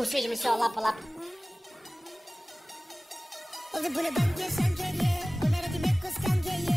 Usłyszmy się o lap lap. Ozy bóle będzie sangerie, ona radzi mekko skangerie.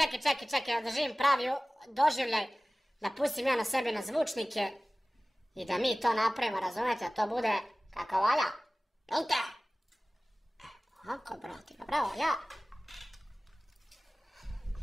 Čekaj, čekaj, čekaj, da živim pravi doživljaj. Da pustim ja na sebe na zvučnike i da mi to napravimo, razumete, da to bude kako valja. Pelte! Ako, brate, bravo, ja.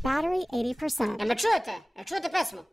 Battery 80%. Jel me čujete? Jel čujete pesmu?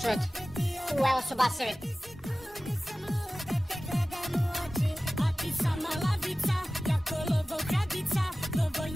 Čujete? U, evo su basevi.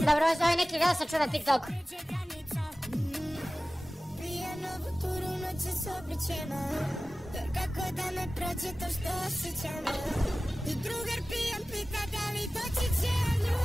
Dobro, ovo je neki video sam čuo na TikToku. Noći se obrićemo Jer kako da ne prođe to što osjećamo I drugar pijan pita da li doći će nju.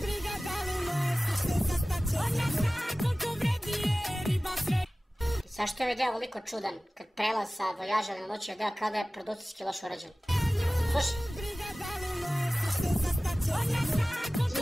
Briga da li moje srce zastaće Ona zna koliko vredi je riba sre Zašto je ovaj deo ovoliko čudan? Kad prelaz sa vojaža na noći je deo kada je produkcijski loš urađen. Slušaj,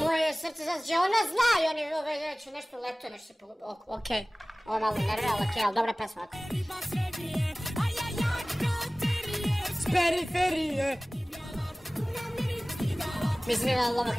moje srce zastaće Ona zna i oni neću nešto leto, nešto se Okej, ovo malo nervira, ali okej, ali dobra pesma. ovako. riba sredi je A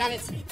ja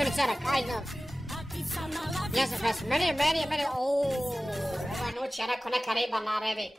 mi cerak, ajde. Ja sam pesma, meni je, meni je, meni je, ovo je nuć, je rekao neka riba na revi.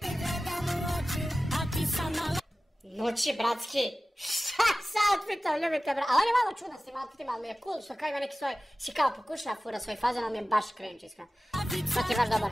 Nući, bratski. Šta sa outfitom, ljubite, bra. A on je malo čudan s tim outfitima, ali mi je cool što kao ima neki svoj, si kao pokušava fura svoj fazon, ali mi je baš cringe, iskreno. Ti je baš dobar.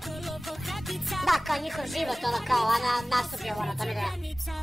Da, kao njihov život, ono kao, ona nastupi ovo, ono, to mi da. granica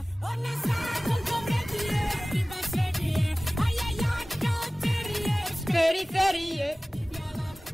terije Periferije.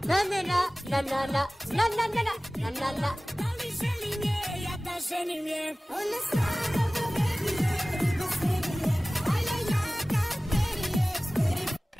Na na na, na na na, na na na na, na na na. Da li želim je, ja da ženim je Ona zna koliko vredi je, riba sredi je A ja jak kao terije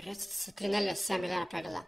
Recite se tri nelje, 7 miliona pregleda.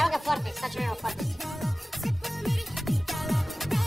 Evo ga Fortnite, sad ćemo imamo Fortnite.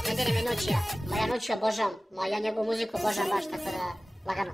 Ne dirim je Nućija, ma ja Nućija obožavam, ma ja njegovu muziku obožavam baš, tako da, lagano.